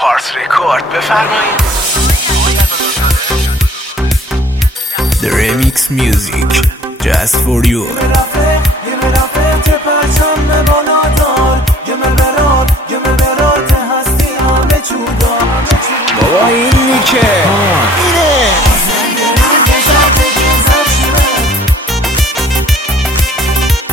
پارت رکورد بفرمایید The Remix Music Just for you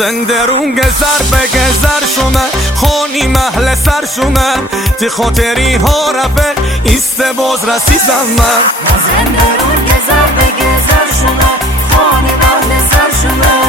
مازندرون گذر به گذر شما خانی محل سر شما تی خاطری ها رفه ایست باز رسیزم من مازندرون گذر به گذر شما خانی محل سر شما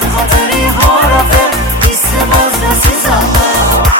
تی خاطری ها رفه ایست باز رسیزم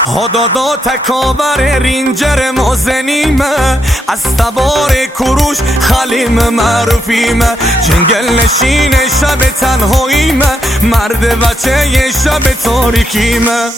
هادادا تکاور رینجر مازنیمه. از تبار کروش خلیم معروفیمه جنگل نشین شب تنهاییمه مرد بچه شب تاریکیمه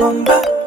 هادادا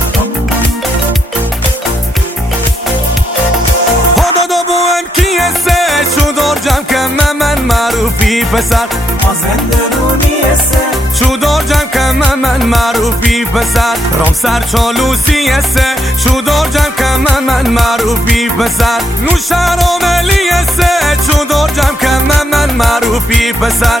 پسر مازندرونی سه چودار جمع که من معروفی پسر رام سر چالوسی سه چودار جمع که من معروفی پسر نوشر عملی سه چودار جمع که من معروفی پسر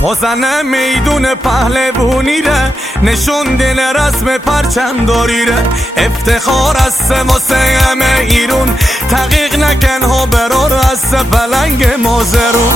پازنه میدون پهلوونی ره. نشون دل رسم پرچنداری ره افتخار است واسه همه ایرون. تقیق نکن ها برار از پلنگ مازرون.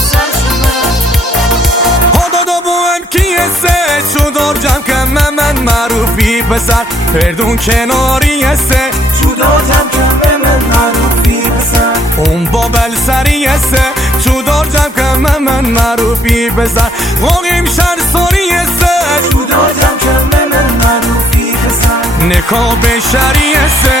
پسر پردون کناری سه جدا جم کم من معروفی بسر اون بابل سری سه چودار جمع که من معروفی پسر غاقیم شهر ساری سه جدا جم کم من معروفی بسر نکاب شری سه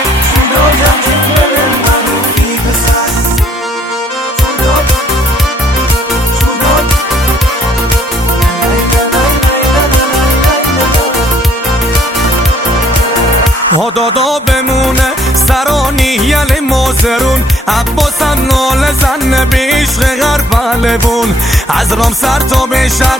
هدادا بمونه سرانی یل مازرون عباسم نال زن به غیر پهلوون از رام سر تا بشن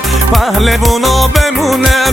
ها بمونه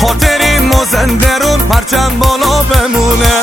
خاطری مازندرون پرچم بالا بمونه.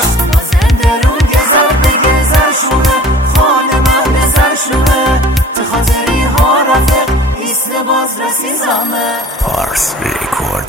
Pars Record